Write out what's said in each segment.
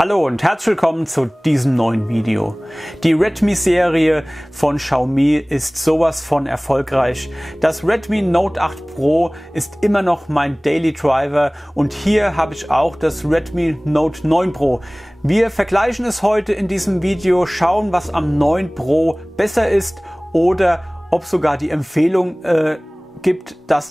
Hallo und herzlich willkommen zu diesem neuen Video. Die Redmi-Serie von Xiaomi ist sowas von erfolgreich. Das Redmi Note 8 Pro ist immer noch mein Daily Driver und hier habe ich auch das Redmi Note 9 Pro. Wir vergleichen es heute in diesem Video, schauen, was am 9 Pro besser ist oder ob sogar die Empfehlung äh, gibt, dass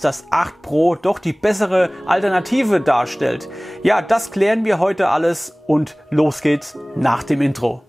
das 8 Pro doch die bessere Alternative darstellt. Ja, das klären wir heute alles und los geht's nach dem Intro.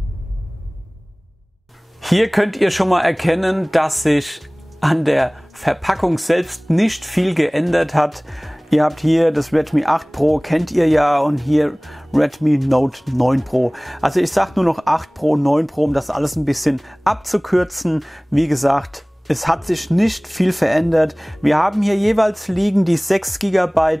Hier könnt ihr schon mal erkennen, dass sich an der Verpackung selbst nicht viel geändert hat. Ihr habt hier das Redmi 8 Pro, kennt ihr ja, und hier Redmi Note 9 Pro. Also ich sage nur noch 8 Pro, 9 Pro, um das alles ein bisschen abzukürzen. Wie gesagt, es hat sich nicht viel verändert. Wir haben hier jeweils liegen die 6 GB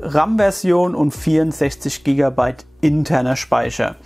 RAM-Version und 64 GB interner Speicher.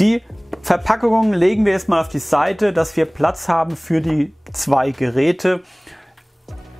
Die Verpackungen legen wir jetzt mal auf die Seite, dass wir Platz haben für die zwei Geräte.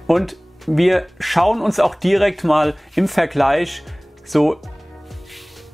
Und wir schauen uns auch direkt mal im Vergleich so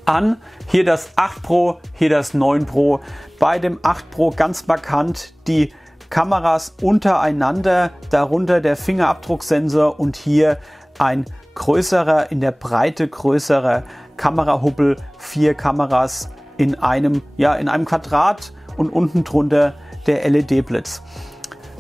an. Hier das 8 Pro, hier das 9 Pro. Bei dem 8 Pro ganz markant die Kameras untereinander, darunter der Fingerabdrucksensor und hier ein größerer, in der Breite größerer Kamerahubbel, vier Kameras in einem, ja, in einem Quadrat und unten drunter der LED-Blitz.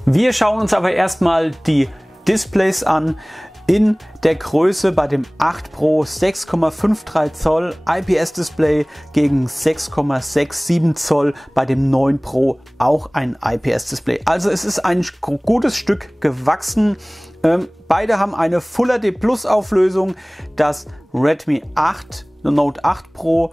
Wir schauen uns aber erstmal die Displays an. In der Größe bei dem 8 Pro 6,53 Zoll IPS-Display gegen 6,67 Zoll bei dem 9 Pro auch ein IPS-Display. Also es ist ein gutes Stück gewachsen. Ähm, beide haben eine Full HD Plus Auflösung. Das Redmi 8 Note 8 Pro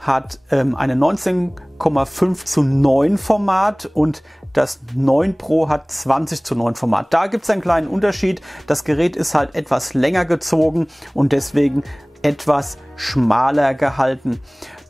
hat ähm, eine 19,5 zu 9 Format und das 9 Pro hat 20 zu 9 Format. Da gibt es einen kleinen Unterschied. Das Gerät ist halt etwas länger gezogen und deswegen etwas schmaler gehalten.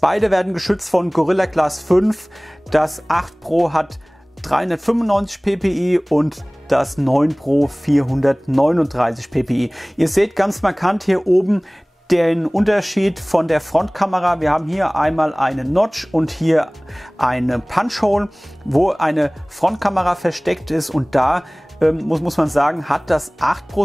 Beide werden geschützt von Gorilla Glass 5. Das 8 Pro hat 395 ppi und das 9 Pro 439 ppi. Ihr seht ganz markant hier oben den Unterschied von der Frontkamera. Wir haben hier einmal eine Notch und hier eine Punch-Hole, wo eine Frontkamera versteckt ist und da ähm, muss, muss man sagen, hat das 8 Pro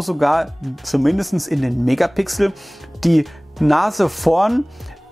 sogar zumindest in den Megapixel die Nase vorn.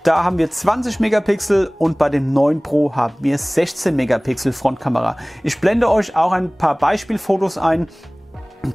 Da haben wir 20 Megapixel und bei dem 9 Pro haben wir 16 Megapixel Frontkamera. Ich blende euch auch ein paar Beispielfotos ein,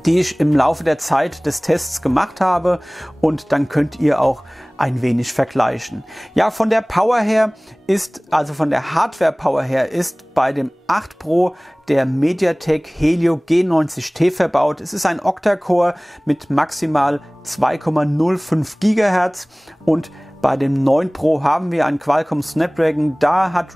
die ich im Laufe der Zeit des Tests gemacht habe und dann könnt ihr auch ein wenig vergleichen. Ja, von der Power her ist, also von der Hardware Power her ist bei dem 8 Pro der MediaTek Helio G90T verbaut. Es ist ein Octa-Core mit maximal 2,05 GHz und bei dem 9 Pro haben wir einen Qualcomm Snapdragon. Da hat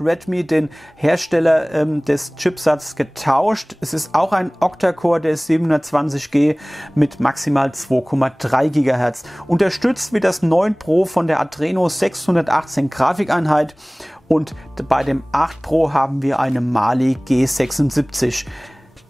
Redmi den Hersteller ähm, des Chipsatz getauscht. Es ist auch ein Octa-Core der 720G mit maximal 2,3 GHz. Unterstützt wird das 9 Pro von der Adreno 618 Grafikeinheit und bei dem 8 Pro haben wir eine Mali G76.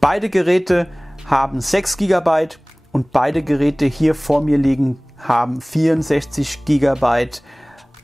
Beide Geräte haben 6 GB und beide Geräte hier vor mir liegen haben 64 GB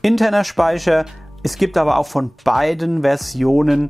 interner Speicher. Es gibt aber auch von beiden Versionen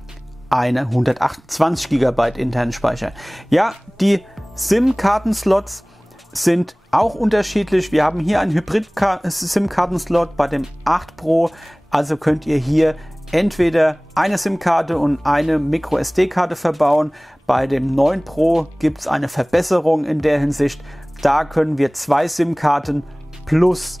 eine 128 GB internen Speicher. Ja, die SIM-Karten-Slots sind auch unterschiedlich. Wir haben hier einen Hybrid-SIM-Karten-Slot bei dem 8 Pro. Also könnt ihr hier entweder eine SIM-Karte und eine Micro-SD-Karte verbauen. Bei dem 9 Pro gibt es eine Verbesserung in der Hinsicht. Da können wir zwei SIM-Karten plus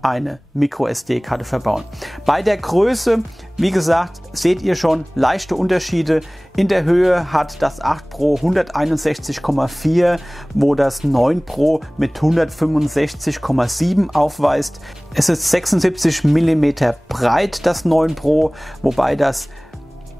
eine MicroSD-Karte verbauen. Bei der Größe, wie gesagt, seht ihr schon leichte Unterschiede. In der Höhe hat das 8 Pro 161,4, wo das 9 Pro mit 165,7 aufweist. Es ist 76 mm breit, das 9 Pro, wobei das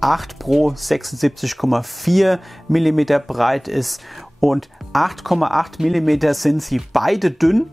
8 Pro 76,4 mm breit ist und 8,8 mm sind sie beide dünn.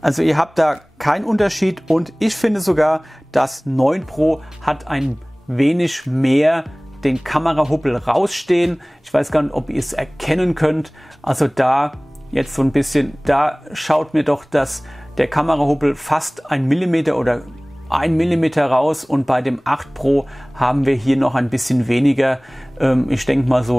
Also ihr habt da keinen Unterschied und ich finde sogar, das 9 Pro hat ein wenig mehr den Kamerahubbel rausstehen. Ich weiß gar nicht, ob ihr es erkennen könnt. Also da jetzt so ein bisschen, da schaut mir doch das, der Kamerahubbel fast ein Millimeter oder ein Millimeter raus und bei dem 8 Pro haben wir hier noch ein bisschen weniger. Ähm, ich denke mal so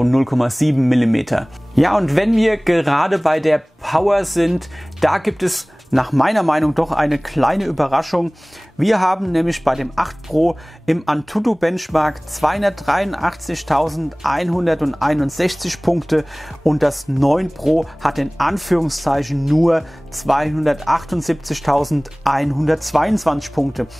0,7 Millimeter. Ja, und wenn wir gerade bei der Power sind, da gibt es nach meiner Meinung doch eine kleine Überraschung. Wir haben nämlich bei dem 8 Pro im Antutu Benchmark 283.161 Punkte und das 9 Pro hat in Anführungszeichen nur 278.122 Punkte.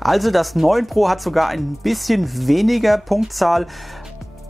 Also das 9 Pro hat sogar ein bisschen weniger Punktzahl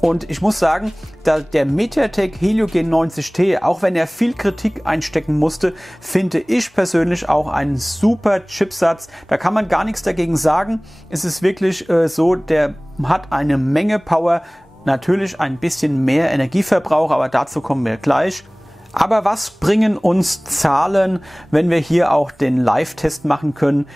und ich muss sagen, der MediaTek Helio G90T, auch wenn er viel Kritik einstecken musste, finde ich persönlich auch einen super Chipsatz. Da kann man gar nichts dagegen sagen. Es ist wirklich äh, so, der hat eine Menge Power, natürlich ein bisschen mehr Energieverbrauch, aber dazu kommen wir gleich. Aber was bringen uns Zahlen, wenn wir hier auch den Live-Test machen können?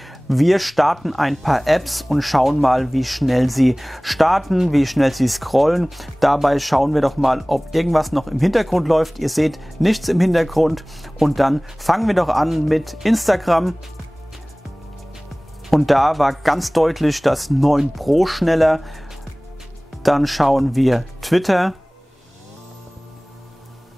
Wir starten ein paar Apps und schauen mal, wie schnell sie starten, wie schnell sie scrollen. Dabei schauen wir doch mal, ob irgendwas noch im Hintergrund läuft. Ihr seht nichts im Hintergrund. Und dann fangen wir doch an mit Instagram. Und da war ganz deutlich das 9 Pro schneller. Dann schauen wir Twitter.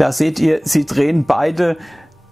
Da seht ihr, sie drehen beide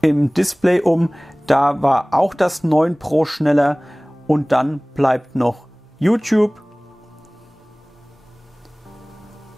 im Display um. Da war auch das 9 Pro schneller und dann bleibt noch YouTube.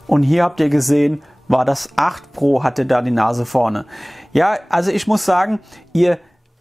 Und hier habt ihr gesehen, war das 8 Pro hatte da die Nase vorne. Ja, also ich muss sagen, ihr,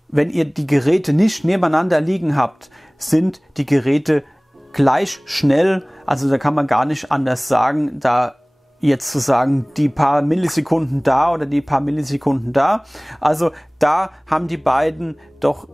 wenn ihr die Geräte nicht nebeneinander liegen habt, sind die Geräte gleich schnell. Also da kann man gar nicht anders sagen. Da jetzt zu sagen, die paar Millisekunden da oder die paar Millisekunden da. Also da haben die beiden doch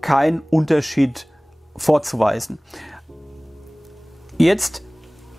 keinen Unterschied vorzuweisen. Jetzt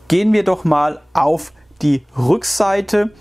gehen wir doch mal auf die Rückseite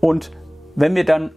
und wenn wir dann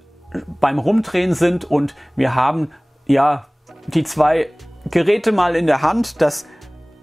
beim Rumdrehen sind und wir haben ja die zwei Geräte mal in der Hand, das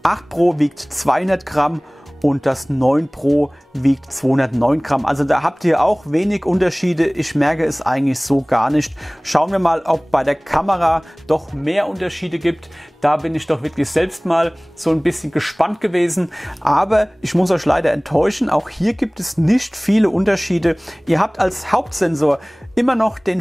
8 Pro wiegt 200 Gramm und das 9 Pro wiegt 209 Gramm. Also da habt ihr auch wenig Unterschiede. Ich merke es eigentlich so gar nicht. Schauen wir mal, ob bei der Kamera doch mehr Unterschiede gibt. Da bin ich doch wirklich selbst mal so ein bisschen gespannt gewesen. Aber ich muss euch leider enttäuschen. Auch hier gibt es nicht viele Unterschiede. Ihr habt als Hauptsensor immer noch den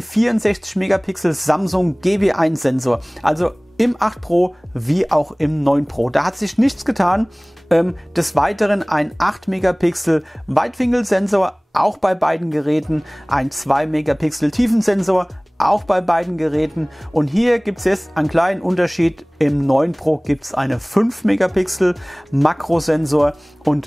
64 Megapixel Samsung GW1 Sensor. Also im 8 Pro wie auch im 9 Pro. Da hat sich nichts getan. Ähm, des Weiteren ein 8 Megapixel Weitwinkelsensor, auch bei beiden Geräten, ein 2 Megapixel Tiefensensor, auch bei beiden Geräten. Und hier gibt es jetzt einen kleinen Unterschied. Im 9 Pro gibt es eine 5 Megapixel Makrosensor und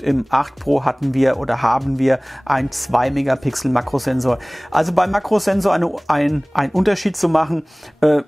im 8 Pro hatten wir oder haben wir ein 2 Megapixel Makrosensor. Also beim Makrosensor eine, ein, ein Unterschied zu machen, äh,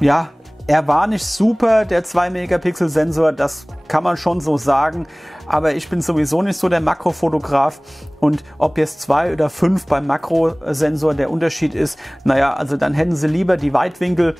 ja, er war nicht super, der 2-Megapixel-Sensor, das kann man schon so sagen. Aber ich bin sowieso nicht so der Makrofotograf. Und ob jetzt 2 oder 5 beim Makrosensor der Unterschied ist, naja, also dann hätten sie lieber die Weitwinkel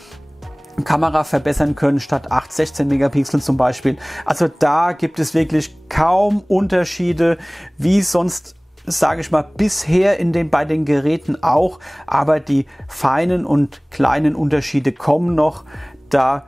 Kamera verbessern können statt 8, 16 Megapixel zum Beispiel. Also da gibt es wirklich kaum Unterschiede, wie sonst sage ich mal, bisher in den, bei den Geräten auch, aber die feinen und kleinen Unterschiede kommen noch da,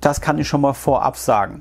das kann ich schon mal vorab sagen.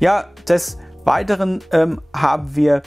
Ja, des Weiteren ähm, haben wir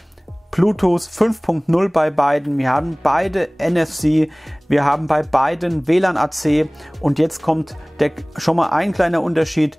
Bluetooth 5.0 bei beiden. Wir haben beide NFC. Wir haben bei beiden WLAN AC. Und jetzt kommt der, schon mal ein kleiner Unterschied.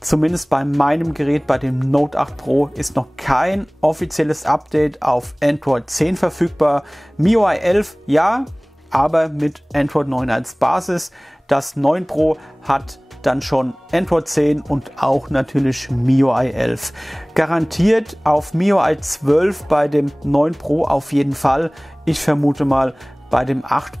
Zumindest bei meinem Gerät, bei dem Note 8 Pro, ist noch kein offizielles Update auf Android 10 verfügbar. MIUI 11 ja, aber mit Android 9 als Basis. Das 9 Pro hat dann schon Android 10 und auch natürlich MIUI 11. Garantiert auf MIUI 12 bei dem 9 Pro auf jeden Fall. Ich vermute mal bei dem 8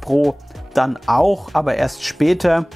Pro dann auch, aber erst später.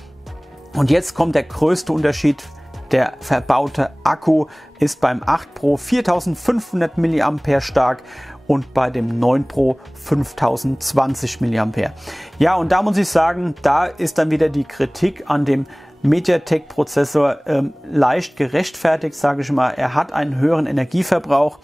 Und jetzt kommt der größte Unterschied. Der verbaute Akku ist beim 8 Pro 4500 mAh stark und bei dem 9 Pro 5020 mAh. Ja, und da muss ich sagen, da ist dann wieder die Kritik an dem MediaTek-Prozessor ähm, leicht gerechtfertigt, sage ich mal. Er hat einen höheren Energieverbrauch.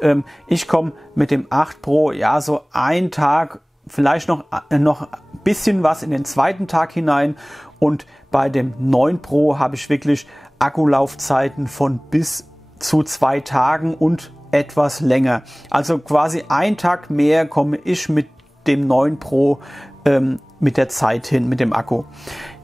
Ähm, ich komme mit dem 8 Pro ja so ein Tag, vielleicht noch, äh, noch ein bisschen was in den zweiten Tag hinein und bei dem 9 Pro habe ich wirklich Akkulaufzeiten von bis zu zwei Tagen und etwas länger. Also quasi ein Tag mehr komme ich mit dem 9 Pro ähm, mit der Zeit hin, mit dem Akku.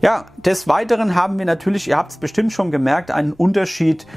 Ja, des Weiteren haben wir natürlich, ihr habt es bestimmt schon gemerkt, einen Unterschied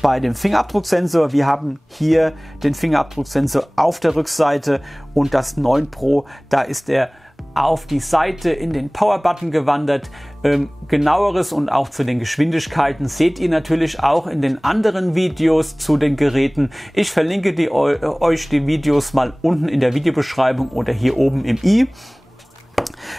bei dem Fingerabdrucksensor. Wir haben hier den Fingerabdrucksensor auf der Rückseite und das 9 Pro, da ist er auf die Seite in den Power-Button gewandert. Ähm, genaueres und auch zu den Geschwindigkeiten seht ihr natürlich auch in den anderen Videos zu den Geräten. Ich verlinke die, euch die Videos mal unten in der Videobeschreibung oder hier oben im i.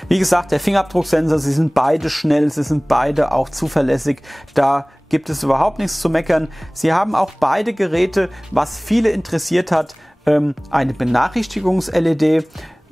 Wie gesagt, der Fingerabdrucksensor, sie sind beide schnell, sie sind beide auch zuverlässig. Da gibt es überhaupt nichts zu meckern. Sie haben auch beide Geräte, was viele interessiert hat, ähm, eine Benachrichtigungs-LED.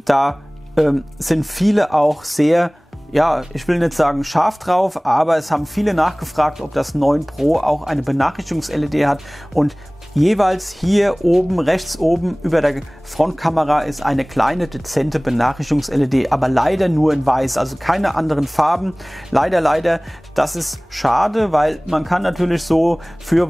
Da ähm, sind viele auch sehr, ja, ich will nicht sagen scharf drauf, aber es haben viele nachgefragt, ob das 9 Pro auch eine Benachrichtigungs-LED hat und Jeweils hier oben, rechts oben über der Frontkamera ist eine kleine dezente Benachrichtigungs-LED, aber leider nur in weiß, also keine anderen Farben. Leider, leider, das ist schade, weil man kann natürlich so für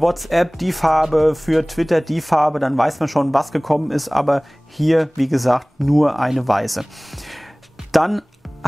WhatsApp die Farbe, für Twitter die Farbe, dann weiß man schon, was gekommen ist, aber hier, wie gesagt, nur eine weiße. Dann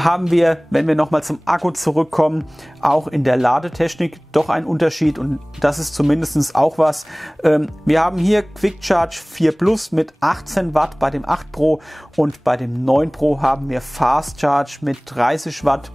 haben wir, wenn wir nochmal zum Akku zurückkommen, auch in der Ladetechnik doch einen Unterschied und das ist zumindest auch was. Ähm, wir haben hier Quick Charge 4 Plus mit 18 Watt bei dem 8 Pro und bei dem 9 Pro haben wir Fast Charge mit 30 Watt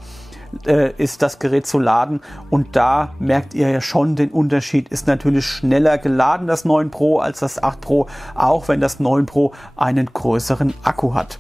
äh, ist das Gerät zu laden und da merkt ihr ja schon den Unterschied. Ist natürlich schneller geladen das 9 Pro als das 8 Pro, auch wenn das 9 Pro einen größeren Akku hat.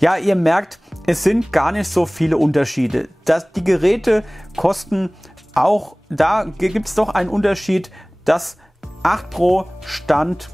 Ja, ihr merkt, es sind gar nicht so viele Unterschiede. Das, die Geräte kosten auch, da gibt es doch einen Unterschied. Das 8 Pro stand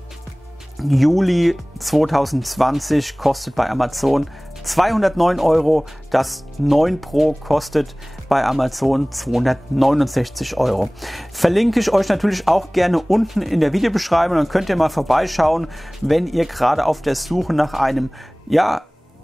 Juli 2020 kostet bei Amazon 209 Euro. Das 9 Pro kostet bei Amazon 269 Euro. Verlinke ich euch natürlich auch gerne unten in der Videobeschreibung. Dann könnt ihr mal vorbeischauen, wenn ihr gerade auf der Suche nach einem ja,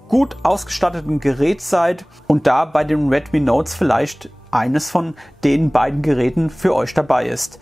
gut ausgestatteten Gerät seid und da bei den Redmi Notes vielleicht eines von den beiden Geräten für euch dabei ist.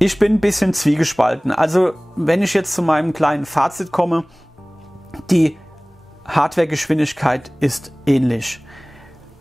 Ich bin ein bisschen zwiegespalten. Also, wenn ich jetzt zu meinem kleinen Fazit komme, die Hardwaregeschwindigkeit ist ähnlich.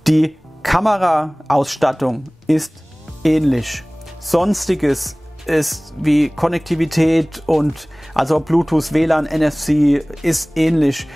Die Kameraausstattung ist ähnlich. Sonstiges ist wie Konnektivität und also Bluetooth, WLAN, NFC ist ähnlich.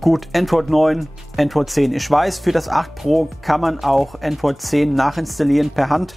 Gut, Android 9, Android 10. Ich weiß, für das 8 Pro kann man auch Android 10 nachinstallieren per Hand.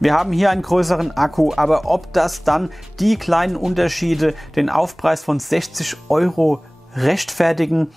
Wir haben hier einen größeren Akku, aber ob das dann die kleinen Unterschiede, den Aufpreis von 60 Euro rechtfertigen,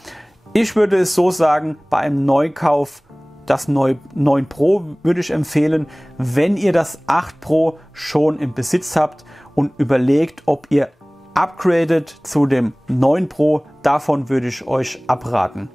ich würde es so sagen, bei einem Neukauf das 9 Pro würde ich empfehlen, wenn ihr das 8 Pro schon im Besitz habt und überlegt, ob ihr upgradet zu dem 9 Pro, davon würde ich euch abraten.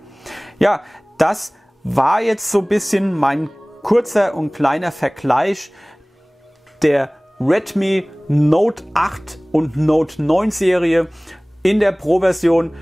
Ja, das war jetzt so ein bisschen mein kurzer und kleiner Vergleich der Redmi Note 8 und Note 9 Serie in der Pro-Version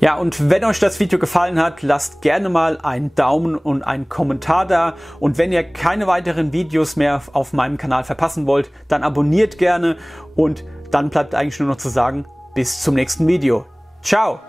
ja, und wenn euch das Video gefallen hat, lasst gerne mal einen Daumen und einen Kommentar da. Und wenn ihr keine weiteren Videos mehr auf meinem Kanal verpassen wollt, dann abonniert gerne. Und dann bleibt eigentlich nur noch zu sagen, bis zum nächsten Video. Ciao!